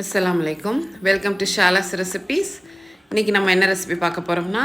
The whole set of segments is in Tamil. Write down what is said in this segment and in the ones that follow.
அஸ்லாம் வெல்கம் டு ஷாலாஸ் ரெசிபீஸ் இன்றைக்கி நம்ம என்ன ரெசிபி பார்க்க போகிறோம்னா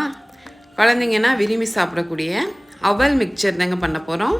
குழந்தைங்கன்னா விரும்பி சாப்பிடக்கூடிய அவல் மிக்சர் தாங்க பண்ண போகிறோம்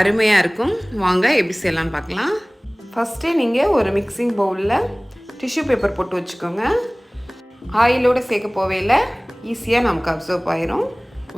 அருமையாக இருக்கும். வாங்க எப்படி செய்யலாம்னு பார்க்கலாம். ஃபஸ்ட்டே நீங்கள் ஒரு மிக்சிங் பவுலில் டிஷ்யூ பேப்பர் போட்டு வச்சுக்கோங்க. ஆயிலோடு சேர்க்க போவையில் ஈஸியாக நமக்கு அப்சர்வ் ஆயிரும்.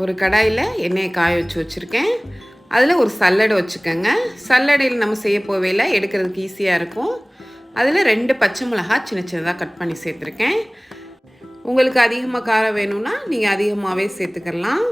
ஒரு கடாயில் எண்ணெயை காய வச்சு வச்சுருக்கேன். அதில் ஒரு சல்லடை வச்சுக்கோங்க. சல்லடையில் நம்ம செய்ய போவையில் எடுக்கிறதுக்கு ஈஸியாக இருக்கும். அதில் ரெண்டு பச்சை மிளகா சின்ன சின்னதாக கட் பண்ணி சேர்த்துருக்கேன். உங்களுக்கு அதிகமாக காரம் வேணும்னா நீங்கள் அதிகமாகவே சேர்த்துக்கலாம்.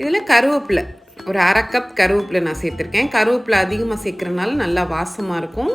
இதில் கருவேப்பிலை ஒரு அரை கப் கருவேப்பிலை நான் சேர்த்துருக்கேன். கருவேப்பிலை அதிகமாக சேர்க்குறனால நல்லா வாசமாக இருக்கும்.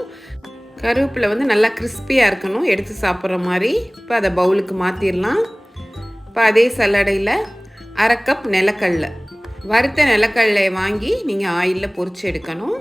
கருவேப்பிலை வந்து நல்லா கிறிஸ்பியாக இருக்கணும் எடுத்து சாப்பிட்ற மாதிரி. இப்போ அதை பவுலுக்கு மாற்றிடலாம் இப்போ அதே சல்லடையில் அரை கப் நிலக்கடலை. வறுத்த நிலக்கடலையை வாங்கி நீங்கள் ஆயிலில் பொறிச்சு எடுக்கணும்.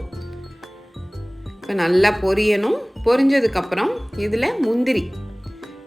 நல்லா பொரியணும். பொரிஞ்சதுக்கப்புறம் இதில் முந்திரி.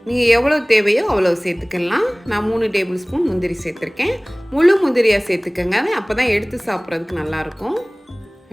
நீங்கள் எவ்வளோ தேவையோ அவ்வளோ சேர்த்துக்கலாம். நான் மூணு டேபிள் ஸ்பூன் முந்திரி சேர்த்துருக்கேன். முழு முந்திரியாக சேர்த்துக்கங்க. அப்போ தான் எடுத்து சாப்பிட்றதுக்கு நல்லாயிருக்கும்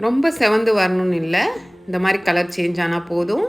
ரொம்ப செவந்து வரணும்னு இல்லை. இந்த மாதிரி கலர் சேஞ்ச் ஆனால் போதும்.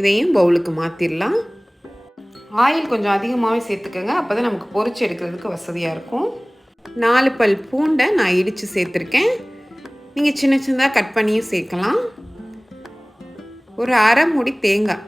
இதையும் பவுலுக்கு மாற்றிடலாம் ஆயில் கொஞ்சம் அதிகமாகவே சேர்த்துக்கோங்க. அப்போ தான் நமக்கு பொறிச்சு எடுக்கிறதுக்கு வசதியாக இருக்கும். நாலு பல் பூண்டை நான் இடித்து சேர்த்துருக்கேன். நீங்கள் சின்ன சின்னதாக கட் பண்ணியும் சேர்க்கலாம். ஒரு அரை மூடி தேங்காய்.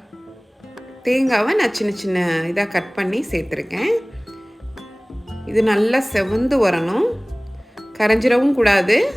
தேங்காவை நான் சின்ன சின்ன இதாக கட் பண்ணி சேர்த்துருக்கேன். இது நல்லா செவந்து வரணும். கரைஞ்சிடவும் கூடாது.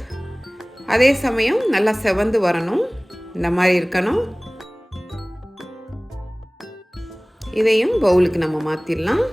அதே சமயம் நல்லா செவந்து வரணும். இந்த மாதிரி இருக்கணும். இதையும் பவுலுக்கு நம்ம மாற்றிடலாம்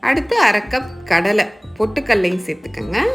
அடுத்து அரை கப் கடலை பொட்டுக்கல்லையும் சேர்த்துக்கோங்க.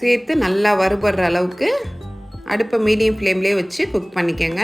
சேர்த்து நல்லா வறுபடுற அளவுக்கு அடுப்பை மீடியம் ஃப்ளேம்லேயே வச்சு குக் பண்ணிக்கோங்க.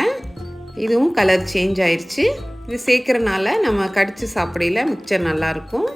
இதுவும் கலர் சேஞ்ச் ஆயிடுச்சு இது சேர்க்குறனால நம்ம கடித்து சாப்பிடையில மிக்சர் நல்லாயிருக்கும்.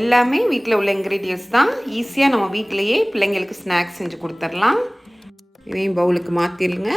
எல்லாமே வீட்டில் உள்ள இன்க்ரீடியன்ஸ் தான். ஈஸியாக நம்ம வீட்டிலையே பிள்ளைங்களுக்கு ஸ்நாக்ஸ் செஞ்சு கொடுத்துர்லாம் இதையும் பவுலுக்கு மாற்றிடுங்க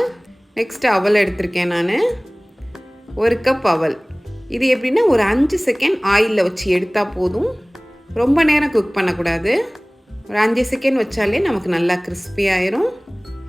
நெக்ஸ்ட்டு அவல் எடுத்திருக்கேன் நான். ஒரு கப் அவல் இது எப்படின்னா ஒரு அஞ்சு செகண்ட் ஆயிலில் வச்சு எடுத்தால் போதும். ரொம்ப நேரம் குக் பண்ணக்கூடாது. ஒரு அஞ்சு செகண்ட் வச்சாலே நமக்கு நல்லா கிறிஸ்பி ஆயிரும்.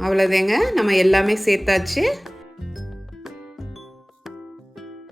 அவ்வளோதேங்க நம்ம எல்லாமே சேர்த்தாச்சு.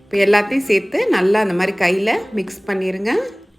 இப்போ எல்லாத்தையும் சேர்த்து நல்லா அந்த மாதிரி கையில் மிக்ஸ் பண்ணிடுங்க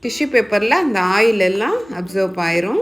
டிஷ்யூ பேப்பரில் அந்த ஆயில் எல்லாம் அப்சர்வ் ஆயிரும்.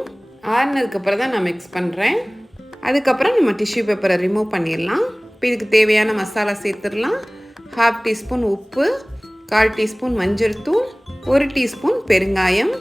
ஆறுனதுக்கப்புறம் தான் நான் மிக்ஸ் பண்ணுறேன் அதுக்கப்புறம் நம்ம டிஷ்யூ பேப்பரை ரிமூவ் பண்ணிடலாம். இப்போ இதுக்கு தேவையான மசாலா சேர்த்துடலாம். ஹாஃப் டீஸ்பூன் உப்பு கால் டீஸ்பூன் மஞ்சள் தூள் ஒரு டீஸ்பூன் பெருங்காயம்.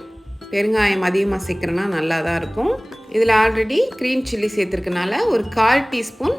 பெருங்காயம் அதிகமாக சேர்க்குறனா நல்லா தான் இருக்கும். இதில் ஆல்ரெடி க்ரீன் சில்லி சேர்த்துருக்கனால ஒரு கால் டீஸ்பூன்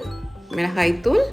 மிளகாய்த்தூள்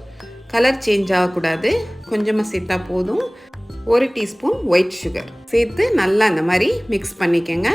கலர் சேஞ்ச் ஆகக்கூடாது. கொஞ்சமாக சேர்த்தா போதும். ஒரு டீஸ்பூன் ஒயிட் சுகர் சேர்த்து நல்லா அந்த மாதிரி மிக்ஸ் பண்ணிக்கோங்க.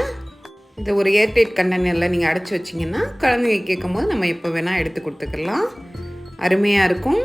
இந்த ஒரு ஏர்டைட் கண்டெய்னரில் நீங்கள் அடைச்சி வச்சிங்கன்னா குழந்தைங்க கேட்கும் போது நம்ம எப்போ வேணால் எடுத்து கொடுத்துக்கலாம். அருமையாக இருக்கும்.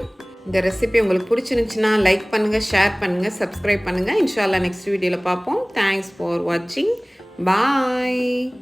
இந்த ரெசிபி உங்களுக்கு பிடிச்சிருந்துச்சுன்னா லைக் பண்ணுங்கள் ஷேர் பண்ணுங்கள் சப்ஸ்கிரைப் பண்ணுங்கள் இன்ஷால்லா நெக்ஸ்ட் வீடியோவில் பார்ப்போம். தேங்க்ஸ் ஃபார் வாட்சிங் Bye.